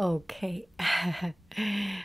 Okay.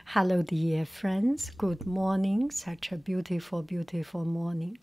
Hello, dear friends. Good morning. Such a beautiful, beautiful morning.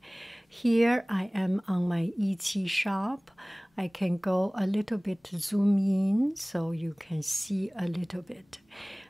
Here I am on my Etsy shop. I can go a little bit zoom in so you can see a little bit.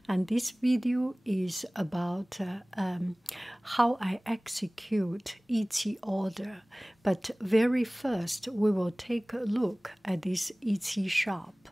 And this video is about uh, um, how I execute Etsy order. But very first, we will take a look at this Etsy shop.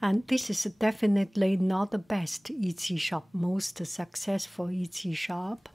And this is definitely not the best Etsy shop, most successful Etsy shop,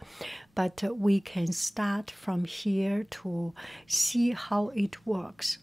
but we can start from here to see how it works.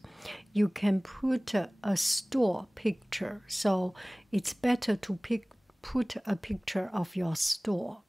You can put a store picture, so it's better to pick, put a picture of your store.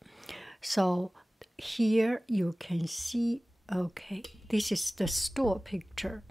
So here you can see okay this is the store picture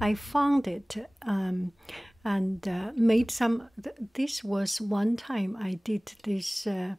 i found it um, and uh, made some. this was one time I did this uh,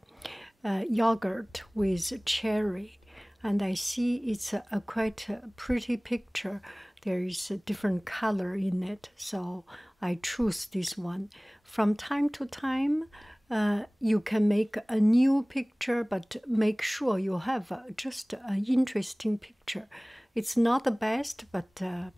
uh, yogurt with cherry, and I see it's a, a quite a pretty picture. There is a different color in it, so I choose this one. From time to time, uh, you can make a new picture, but make sure you have uh, just an interesting picture. It's not the best, but uh,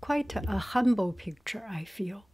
quite a humble picture, I feel.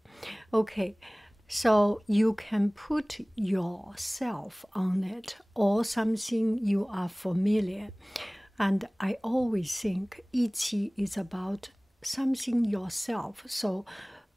Okay, so you can put yourself on it or something you are familiar. And I always think Etsy is about something yourself. So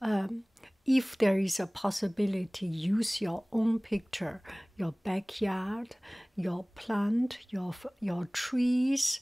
um, if there is a possibility, use your own picture, your backyard, your plant, your your trees,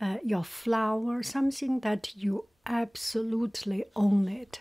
uh, your flower, something that you absolutely own it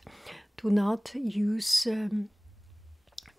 do not use um,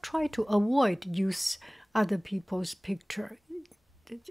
try to avoid use other people's picture.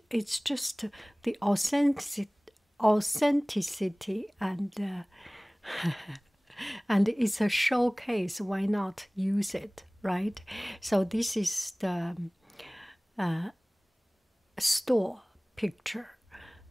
It's just the authentic, authenticity and uh, and it's a showcase why not use it right? So this is the uh, store picture.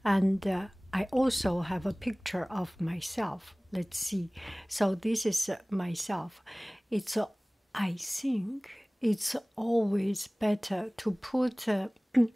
And uh, i also have a picture of myself. Let's see. So this is uh, myself. It's uh, i think it's always better to put uh,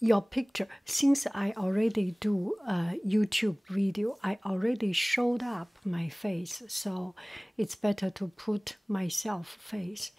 your picture. Since i already do a youtube video i already showed up my face. So it's better to put myself face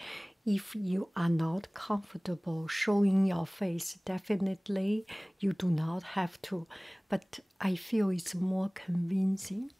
if you are not comfortable showing your face definitely you do not have to but i feel it's more convincing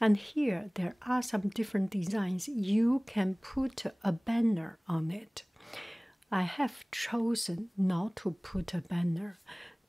and here there are some different designs. You can put a banner on it. I have chosen not to put a banner.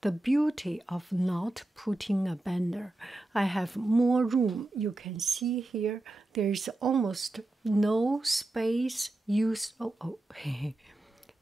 The beauty of not putting a banner, I have more room. You can see here there is almost no space used. Oh, oh,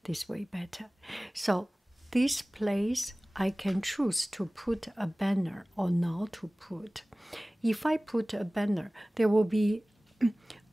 this way better. So, this place I can choose to put a banner or not to put. If I put a banner, there will be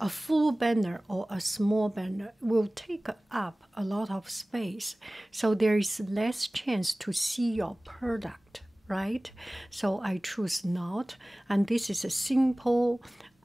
a full banner or a small banner will take up a lot of space. So there is less chance to see your product, right? So I choose not. And this is a simple,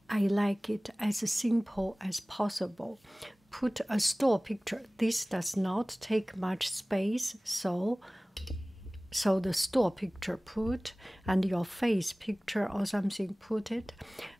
I like it as simple as possible. Put a store picture. This does not take much space, so so the store picture put and your face picture or something put it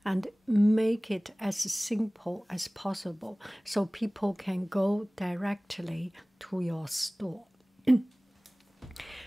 and make it as simple as possible so people can go directly to your store.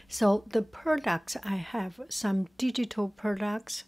So the products i have some digital products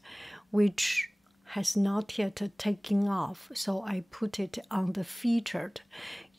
which has not yet taken off. So i put it on the featured.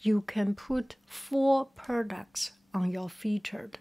You can put four products on your featured.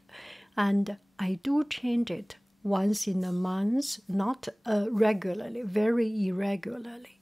And I do change it once in a month, not uh, regularly, very irregularly.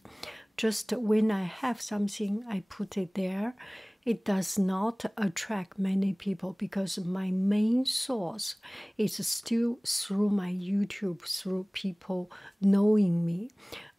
Just when I have something, I put it there. It does not attract many people because my main source is still through my YouTube, through people knowing me.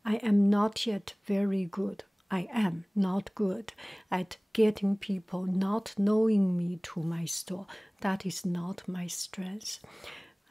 I am not yet very good I am not good at getting people not knowing me to my store. That is not my strength.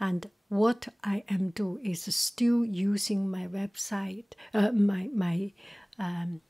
And what I am doing is still using my website, uh, my my um,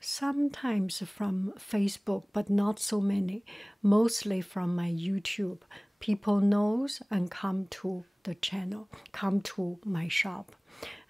sometimes from Facebook, but not so many, mostly from my YouTube. People knows and come to the channel, come to my shop.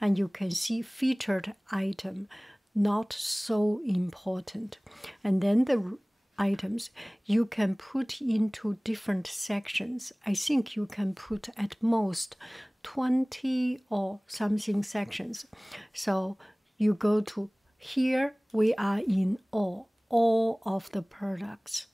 And you can see featured item, not so important. And then the items you can put into different sections. I think you can put at most 20 or something sections. So you go to here, we are in all, all of the products.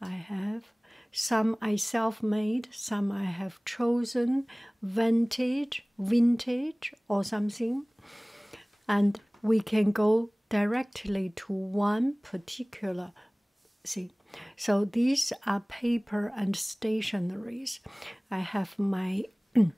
I have some I self made, some I have chosen, vintage, vintage, or something. And we can go directly to one particular thing. So these are paper and stationaries. I have my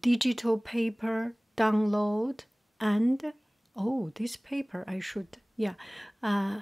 digital paper download and oh this paper I should yeah uh,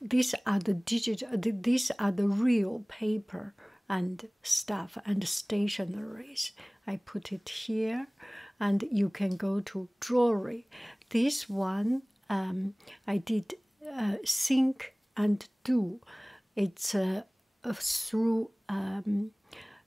these are the digital these are the real paper and stuff and stationaries. I put it here and you can go to jewelry. This one um, I did uh, think and do. It's uh, through um,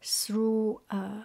through uh,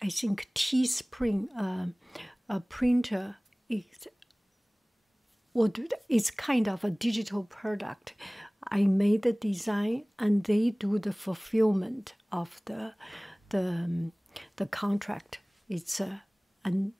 I think Teespring uh, a printer would it's kind of a digital product. I made the design and they do the fulfillment of the the um, the contract. It's a, an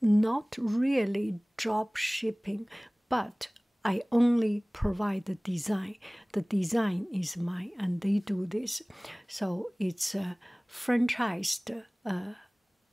not really drop shipping, but I only provide the design. The design is mine, and they do this. So it's a franchised uh,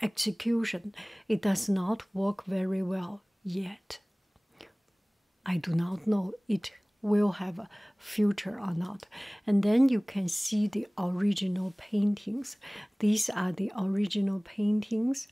execution. It does not work very well yet. I do not know it will have a future or not. And then you can see the original paintings. These are the original paintings.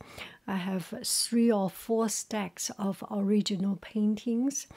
I have three or four stacks of original paintings,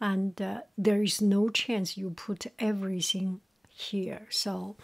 and uh, there is no chance you put everything here. So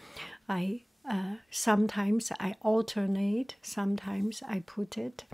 I uh, sometimes I alternate, sometimes I put it,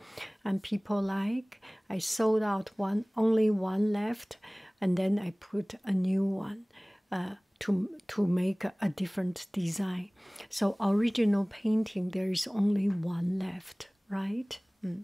and people like. I sold out one, only one left, and then I put a new one uh, to to make a, different design. So original painting, there is only one left, right? Mm.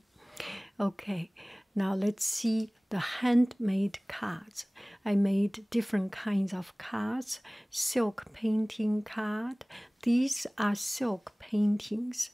Okay, now let's see the handmade cards. I made different kinds of cards, silk painting card. These are silk paintings,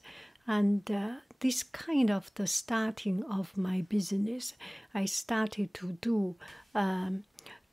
and uh, this kind of the starting of my business. I started to do um,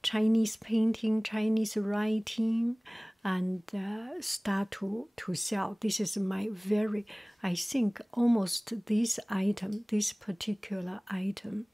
Chinese painting, Chinese writing, and uh, start to, to sell. This is my very, I think almost this item, this particular item,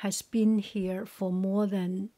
has been here for more than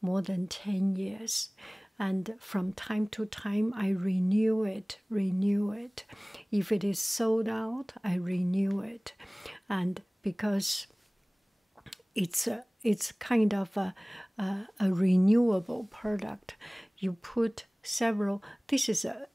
more than 10 years and from time to time I renew it, renew it. If it is sold out, I renew it, and because it's a, it's kind of a, a, a renewable product, you put several. This is a,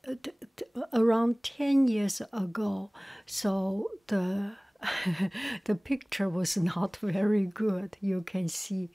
around ten years ago, so the the picture was not very good. You can see,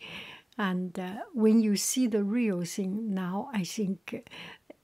and uh, when you see the real thing now, I think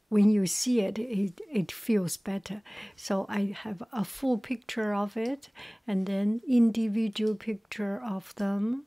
when you see it, it, it feels better. So I have a full picture of it and then individual picture of them.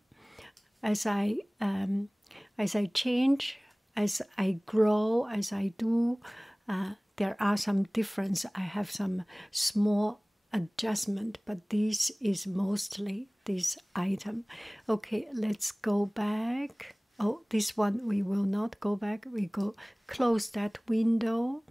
As I um, as I change, as I grow, as I do, uh, there are some difference. I have some small adjustment, but this is mostly this item. Okay, let's go back. Oh, this one we will not go back. We go close that window.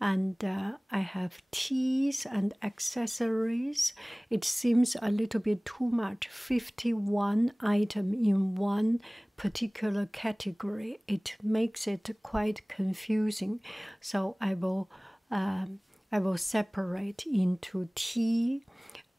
And uh, I have teas and accessories. It seems a little bit too much. 51 item in one particular category. It makes it quite confusing. So I will um, I will separate into tea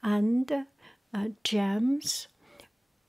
and uh, gems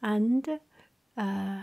and uh,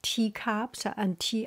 teacups and tea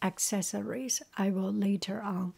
accessories. I will later on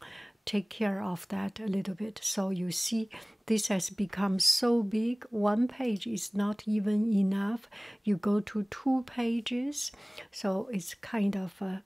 take care of that a little bit. So you see, this has become so big, one page is not even enough. You go to two pages, so it's kind of uh,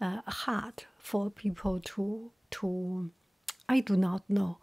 uh, hard for people to to. I do not know.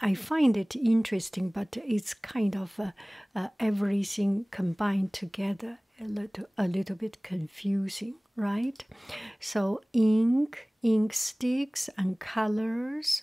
I find it interesting, but it's kind of uh, uh, everything combined together a little, a little bit confusing, right? So ink, ink sticks, and colors,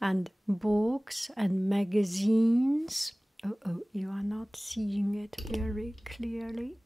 and books and magazines. Oh, oh, you are not seeing it very clearly.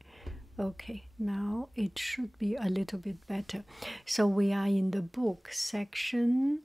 Okay, now it should be a little bit better. So we are in the book section.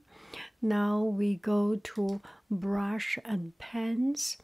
Now we go to brush and pens.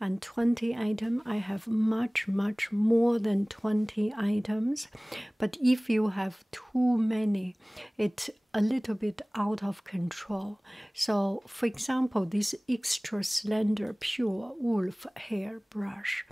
And 20 item i have much much more than 20 items. But if you have too many it's a little bit out of control. So for example this extra slender pure wolf hair brush.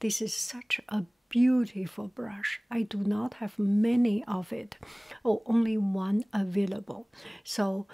This is such a beautiful brush. I do not have many of it. Or only one available. So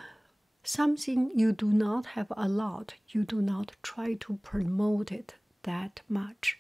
something you do not have a lot, you do not try to promote it that much.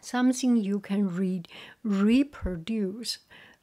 Something you can read, reproduce,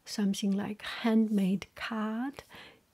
something like handmade card,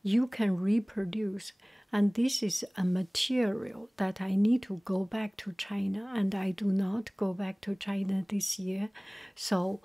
you can reproduce. And this is a material that I need to go back to China, and I do not go back to China this year. So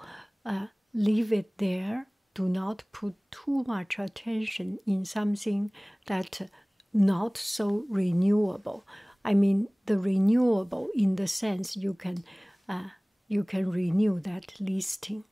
uh, leave it there do not put too much attention in something that not so renewable. I mean the renewable in the sense you can uh, you can renew that listing.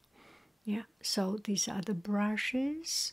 Yeah. So these are the brushes,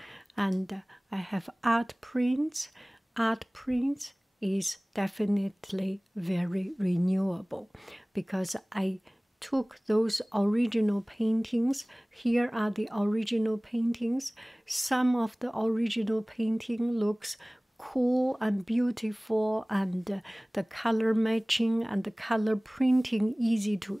and I have art prints. Art prints is definitely very renewable because I took those original paintings. Here are the original paintings. Some of the original painting looks cool and beautiful and uh, the color matching and the color printing easy to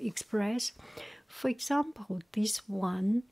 express. For example, this one,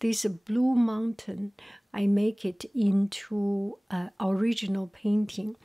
this blue mountain, I make it into uh, original painting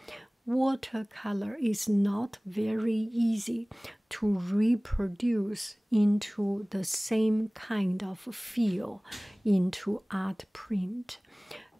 watercolor is not very easy to reproduce into the same kind of feel into art print.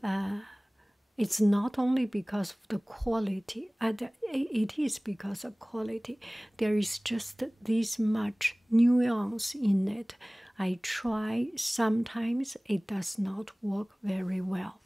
Uh, it's not only because of the quality, it is because of quality. There is just this much nuance in it. I try, sometimes it does not work very well.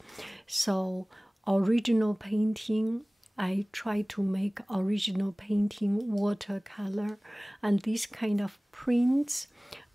So, original painting I try to make original painting watercolor and this kind of prints,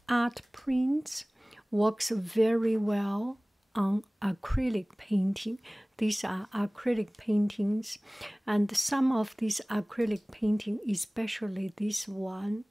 art prints works very well on acrylic painting. These are acrylic paintings, and some of these acrylic painting, especially this one,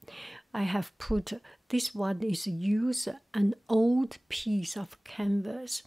I have put this one is use an old piece of canvas.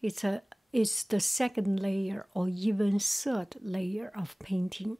It's a is the second layer or even third layer of painting.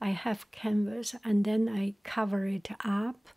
I have canvas and then I cover it up.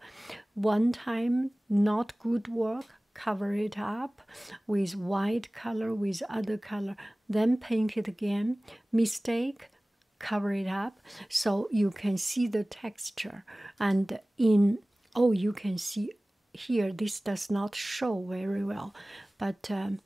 One time, not good work, cover it up with white color, with other color, then paint it again. Mistake, cover it up so you can see the texture. And in, oh, you can see here, this does not show very well, but um,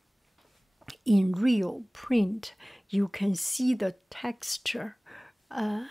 in real print, you can see the texture. Uh,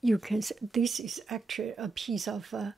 you can see, this is actually a piece of uh,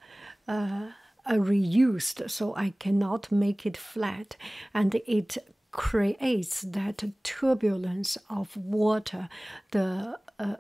uh, a reused, so I cannot make it flat, and it creates that turbulence of water, the, uh,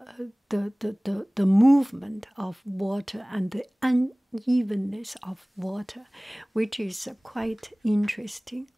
the, the, the, the movement of water and the unevenness of water, which is quite interesting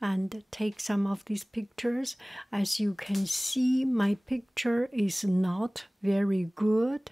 and take some of these pictures. As you can see, my picture is not very good,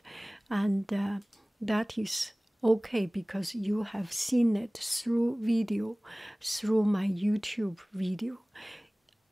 and uh, that is okay because you have seen it through video, through my YouTube video.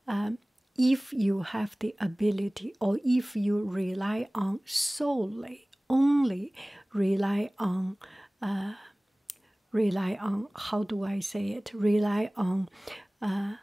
Um, if you have the ability, or if you rely on solely, only rely on, uh, rely on, how do I say it? Rely on uh,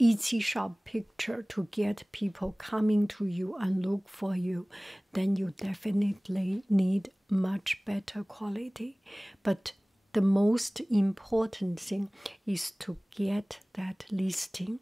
Etsy shop picture to get people coming to you and look for you, then you definitely need much better quality. But the most important thing is to get that listing.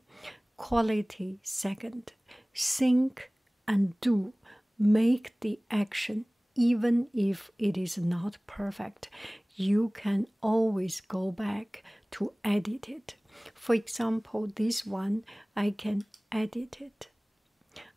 Quality second. Think and do. Make the action even if it is not perfect. You can always go back to edit it. For example, this one, I can edit it.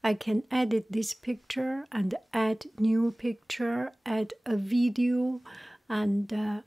I can edit this picture and add new picture, add a video, and uh,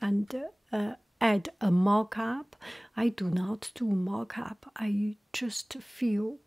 and uh, add a mock-up. I do not do mock-up. I just feel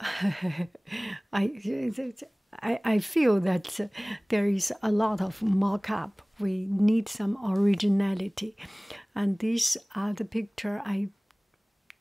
I, I, I feel that there is a lot of mock-up. We need some originality. And these are the picture I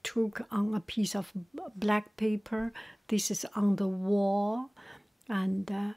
took on a piece of black paper. This is on the wall. And uh,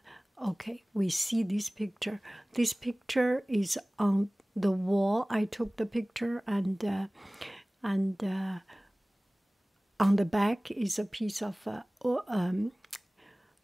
okay, we see this picture. This picture is on the wall. I took the picture and uh, and uh, on the back is a piece of uh, um,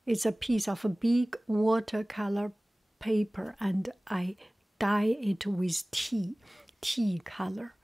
it's a piece of a big watercolor paper and I dye it with tea, tea color.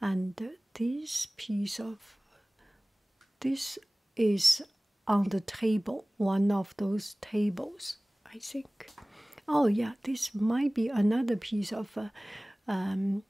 And this piece of this is on the table, one of those tables, I think. Oh yeah, this might be another piece of uh, um,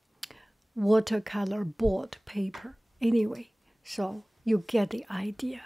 watercolor board paper. Anyway, so you get the idea.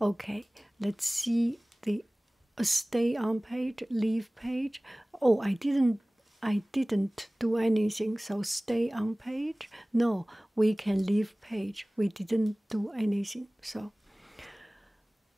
Okay, let's see the stay on page, leave page. Oh, I didn't I didn't do anything, so stay on page. No, we can leave page. We didn't do anything. So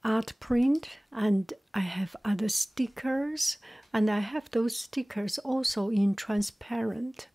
art print and I have other stickers and I have those stickers also in transparent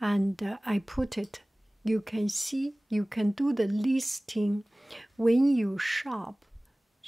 and uh, I put it you can see you can do the listing when you shop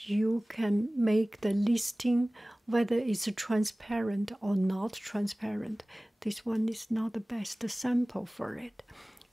you can make the listing whether it's transparent or not transparent. This one is not the best sample for it.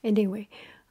Anyway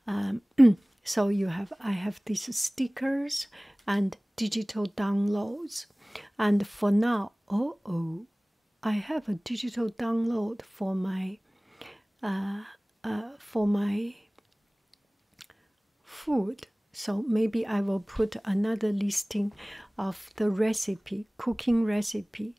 um, so you have i have these stickers and digital downloads. And for now oh oh i have a digital download for my uh, uh, for my food. So maybe I will put another listing of the recipe, cooking recipe.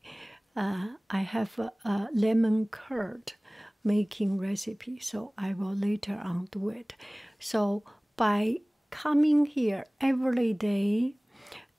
Uh, I have a, a, lemon curd making recipe, so I will later on do it. So by coming here every day,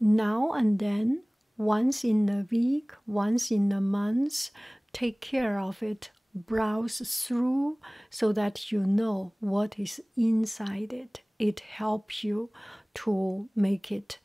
now and then, once in a week, once in a month, take care of it browse through so that you know what is inside it. It helps you to make it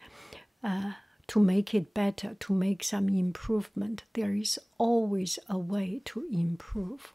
uh, to make it better, to make some improvement. There is always a way to improve.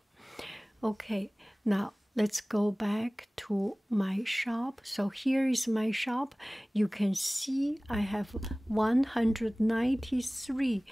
Okay, now let's go back to my shop. So here is my shop. You can see I have 193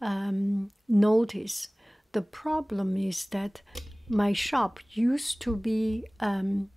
um, notice the problem is that my shop used to be um,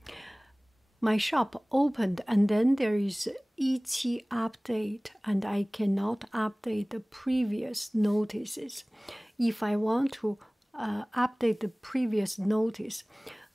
my shop opened and then there is et update and I cannot update the previous notices. If I want to uh, update the previous notice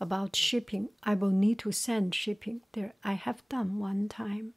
about shipping, I will need to send shipping. There, I have done one time.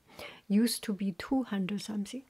Used to be 200 something.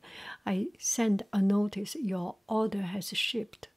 I send a notice your order has shipped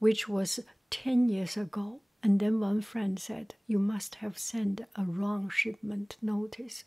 which was 10 years ago. And then one friend said, You must have sent a wrong shipment notice.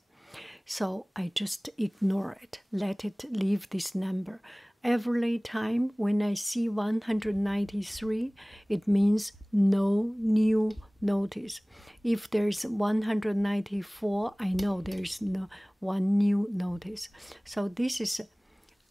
So I just ignore it, let it leave this number. Every time when I see 193, it means no new notice. If there's 194, I know there's no one new notice. So this is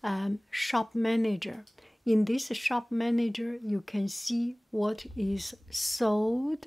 um, shop manager in this shop manager, you can see what is sold.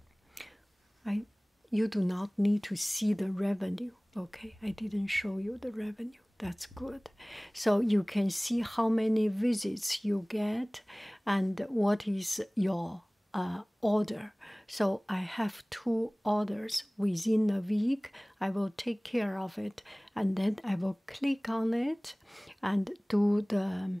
I, you do not need to see the revenue. Okay, I didn't show you the revenue. That's good. So you can see how many visits you get and what is your uh, order. So I have two orders within a week. I will take care of it and then I will click on it and do the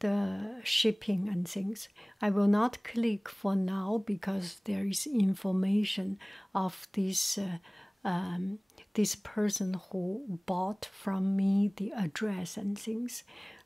the shipping and things. I will not click for now because there is information of this uh, um, this person who bought from me the address and things.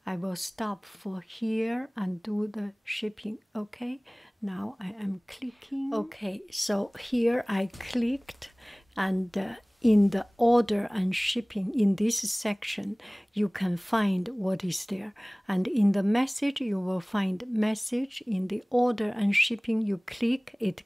I will stop for here and do the shipping. Okay, now I am clicking. Okay, so here I clicked and uh, in the order and shipping in this section you can find what is there and in the message you will find message in the order and shipping you click it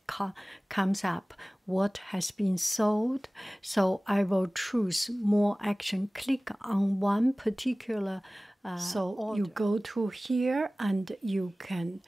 comes up what has been sold so i will choose more action click on one particular uh, so you go to here and you can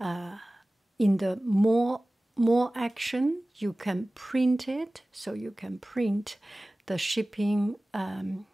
uh, in the more more action you can print it. So you can print the shipping um,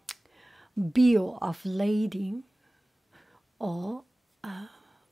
bill of lading or uh,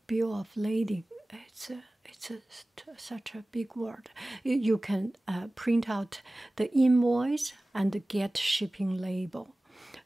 bill of lading. It's a, it's a, such a big word. You, can uh, print out the invoice and get shipping label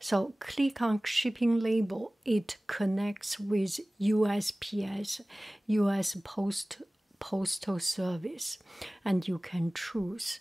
so click on shipping label. It connects with usps us post postal service and you can choose.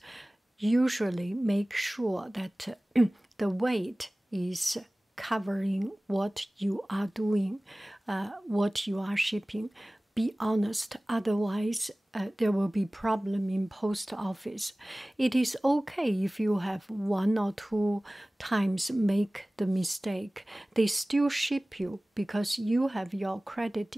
Usually make sure that the weight is covering what you are doing uh, what you are shipping be honest otherwise uh, there will be problem in post office. It is okay if you have one or two times make the mistake. They still ship you because you have your credit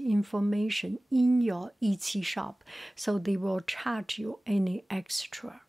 information in your Etsy shop so they will charge you any extra.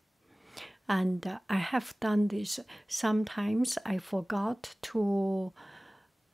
And uh, i have done this. Sometimes i forgot to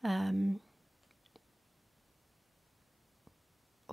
um,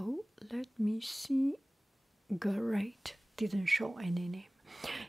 oh let me see. Great. Didn't show any name.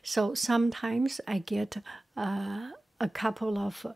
So sometimes i get uh, a couple of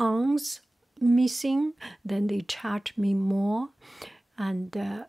ounce missing. Then they charge me more. And uh,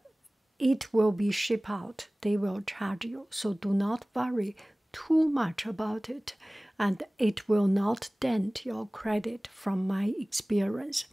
it will be shipped out. They will charge you. So do not worry too much about it. And it will not dent your credit from my experience.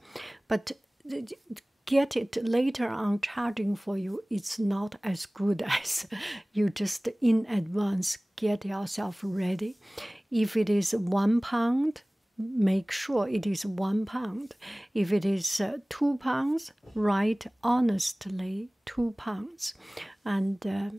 But get it later on charging for you it's not as good as you just in advance get yourself ready. If it is one pound make sure it is one pound. If it is uh, two pounds write honestly two pounds and uh,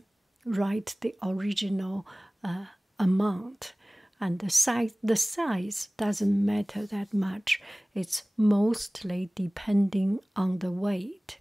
write the original uh, amount and the size the size doesn't matter that much. It's mostly depending on the weight.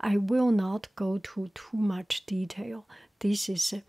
I will not go to too much detail. This is uh,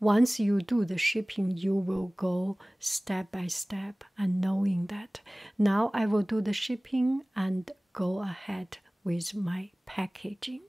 once you do the shipping you will go step by step and knowing that. Now i will do the shipping and go ahead with my packaging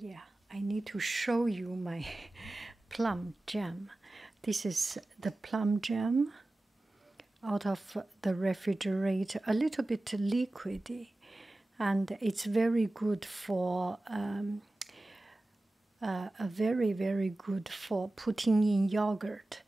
yeah, I need to show you my plum jam. This is the plum jam out of the refrigerator, a little bit liquidy, and it's very good for um, uh, a very very good for putting in yogurt,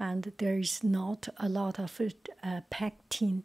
and there is not a lot of uh, pectin,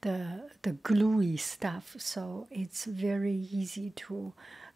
the the gluey stuff, so it's very easy to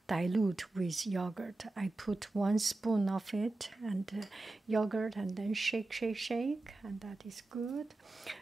dilute with yogurt. I put one spoon of it and uh, yogurt and then shake, shake, shake, and that is good.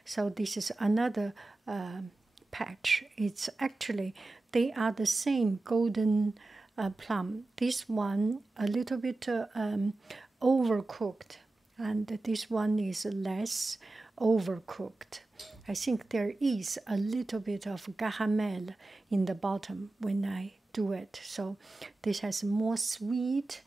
So, this is another um, patch. It's actually, they are the same golden uh, plum. This one a little bit uh, um, overcooked, and this one is less overcooked. I think there is a little bit of caramel in the bottom when I do it. So this has more sweet.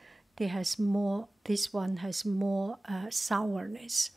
This has more. This one has more uh, sourness.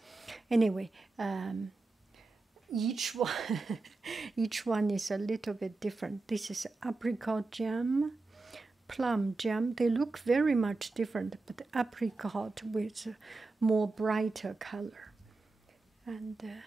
Anyway, um, each one, each one is a little bit different. This is apricot jam, plum jam. They look very much different, but apricot with more brighter color, and. Uh,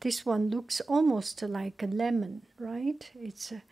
this one looks almost like a lemon, right? It's a,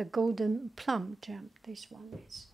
the golden plum jam. This one is,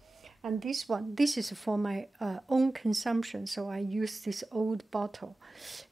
and this one, this is for my uh, own consumption. So I use this old bottle.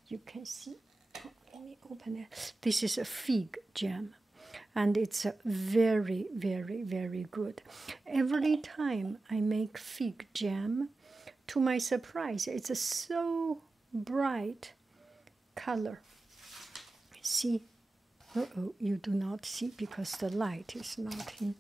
You can see. Let me open it. This is a fig jam, and it's very, very, very good. Every time I make fig jam, to my surprise, it's a so bright color. See oh, you do not see because the light is not in,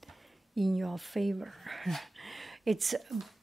in your favor. it's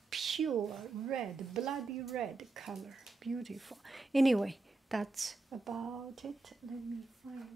pure red, bloody red color. Beautiful. Anyway, that's about it. Let me find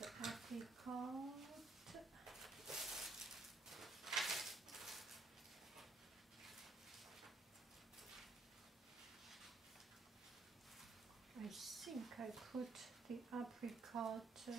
the apricot. I think I put the apricot uh,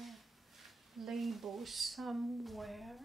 label somewhere.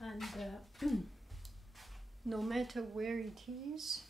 And uh, no matter where it is,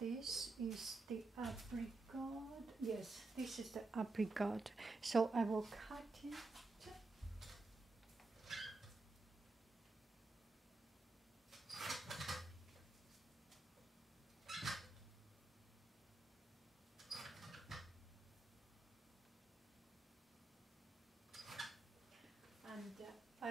this is the apricot. Yes, this is the apricot. So I will cut it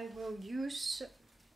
I use,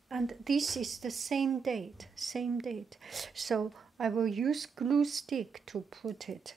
and this is the same date, same date. So I will use glue stick to put it.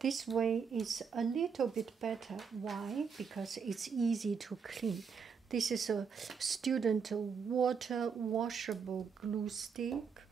This way is a little bit better. Why? Because it's easy to clean. This is a student water washable glue stick,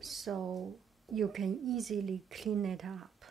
so you can easily clean it up.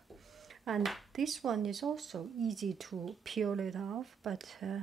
And this one is also easy to peel it off, but uh,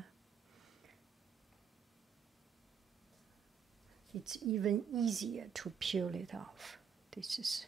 it's even easier to peel it off. This is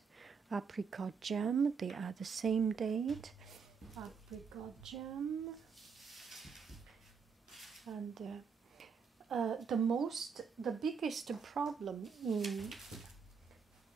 apricot jam. They are the same date. Apricot jam. And uh, uh, the most, the biggest problem in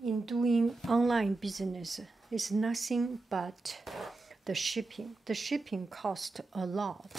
in doing online business is nothing but the shipping. The shipping cost a lot,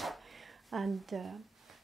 and uh,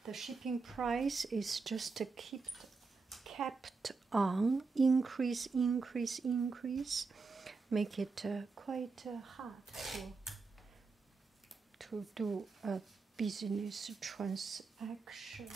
the shipping price is just to keep kept on increase, increase, increase, make it uh, quite uh, hard to, to do a business transaction.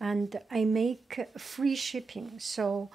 And I make free shipping, so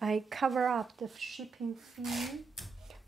I cover up the shipping fee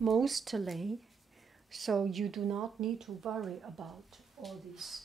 mostly, so you do not need to worry about all this.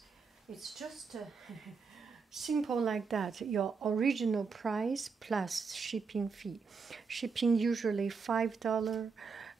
It's just uh, simple like that. Your original price plus shipping fee. Shipping usually five dollar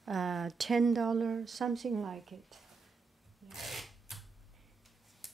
uh, ten dollar something like it.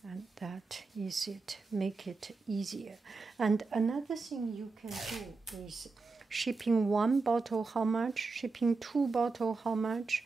And that is it. Make it easier. And another thing you can do is shipping one bottle how much? Shipping two bottle how much?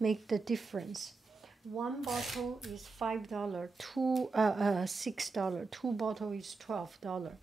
Make the difference one bottle is five dollar, two uh, uh six dollar, two bottle is twelve dollar.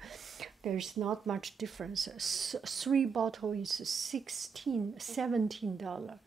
There's not much difference. S- three bottle is sixteen, seventeen dollar,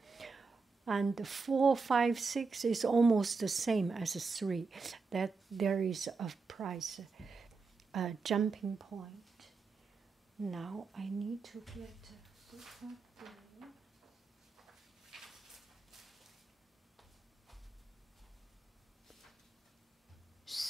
and four, five, six is almost the same as three. That there is a price, a jumping point. Now I need to get.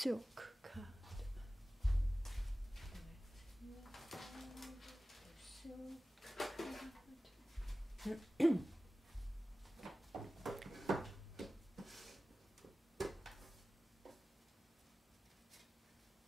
Silk card.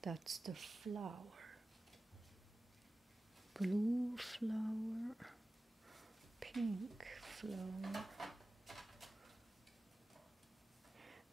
That's the flower. Blue flower, pink flower.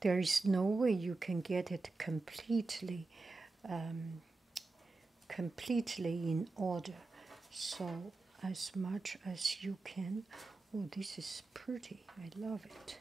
There is no way you can get it completely, um, completely in order. So as much as you can. Oh, this is pretty. I love it.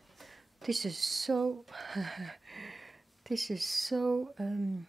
This is so. this is so. Um,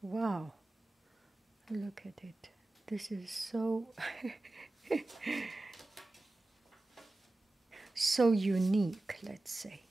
wow. Look at it. This is so. so unique, let's say.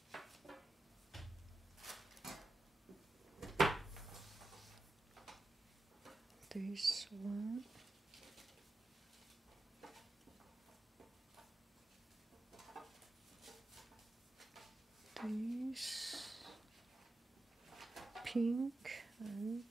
This one. This pink and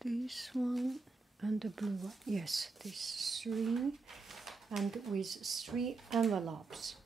this one and the blue one. Yes, these three and with three envelopes.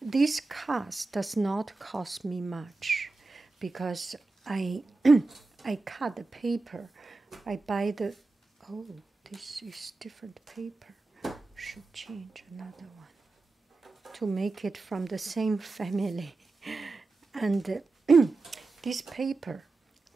This cost does not cost me much because I I cut the paper. I buy the oh this is different paper. Should change another one to make it from the same family. And uh, this paper,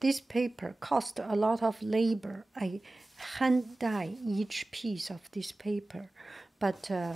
this paper cost a lot of labor. I hand dye each piece of this paper, but uh,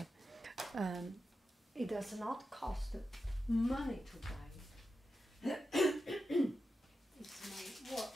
um, it does not cost money to buy. it's my work.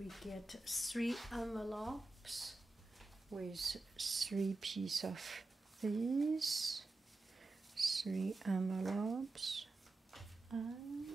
We get three envelopes with three pieces of these, three envelopes, and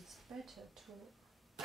it's better to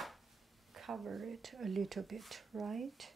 cover it a little bit, right?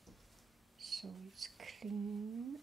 So it's clean.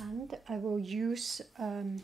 And I will use um,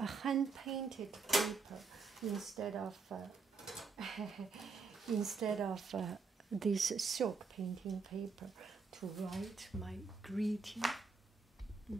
a hand painted paper instead of uh, instead of uh, this silk painting paper to write my greeting. Mm.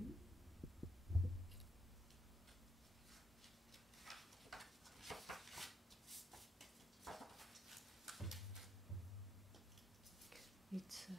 It's a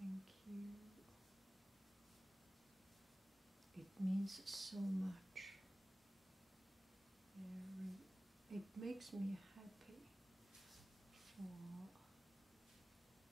thank you. It means so much. It makes me happy for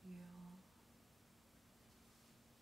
your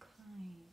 kind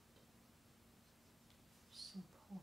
support.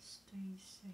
Stay safe.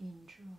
Enjoy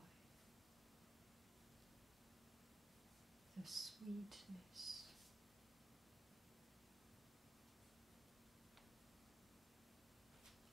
the sweetness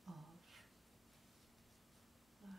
of life.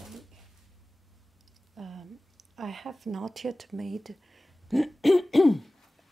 Okay. Um, I have not yet made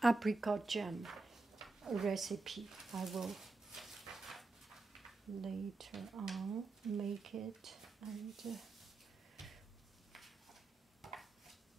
apricot jam recipe. I will later on make it and uh,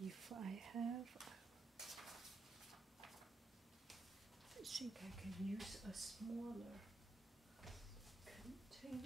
if I have I think I can use a smaller who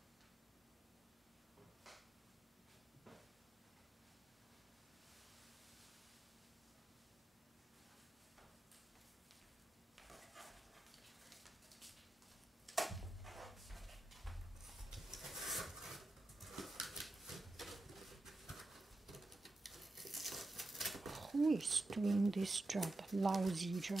is doing this job? Lousy job.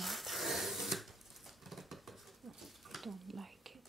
Don't like it.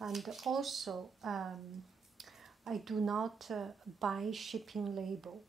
And also um, I do not uh, buy shipping label.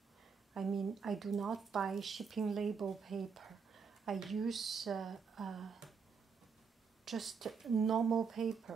I mean, I do not buy shipping label paper. I use uh, uh, just normal paper,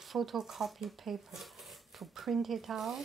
photocopy paper, to print it out.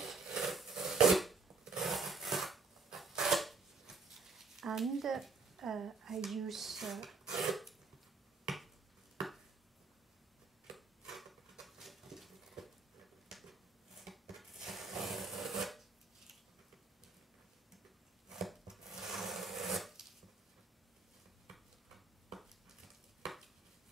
And uh, I use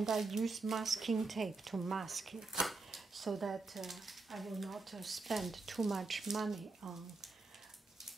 and I use masking tape to mask it so that uh, I will not uh, spend too much money on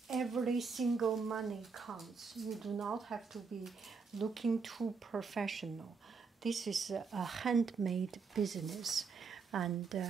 every single money counts. You do not have to be looking too professional. This is a, a handmade business and uh,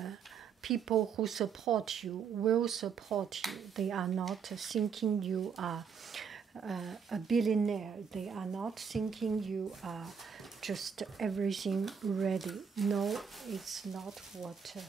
people who support you will support you. They are not thinking you are uh, a billionaire they are not thinking you are just everything ready. No, it's not what. Uh,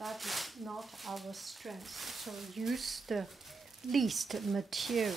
that is not our strength. So use the least material.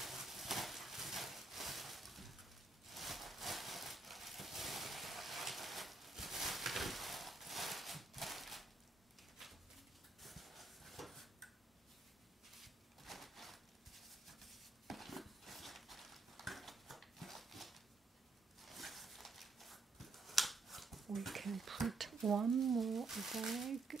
we can put one more bag.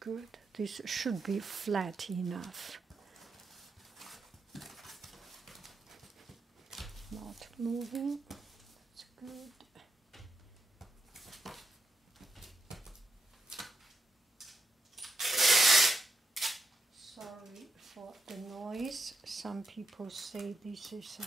Good, should be flat enough. Not moving, that's good. Sorry for the noise. Some people say this is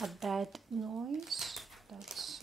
a, a bad noise that's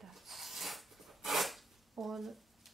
that's all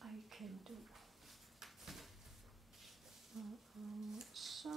I can do. Uh, sorry.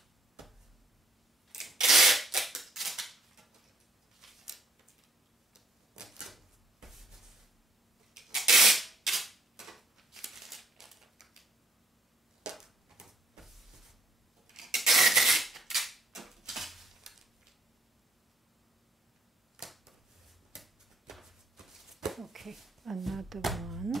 Okay, another one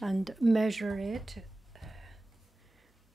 and measure it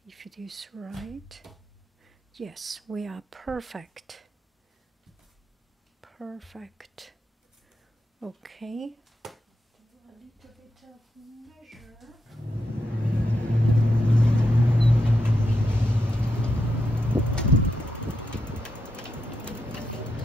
if it is right. Yes, we are perfect. Perfect. Okay.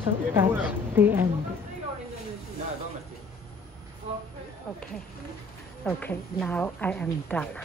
So that's the end. Okay. Now I am done.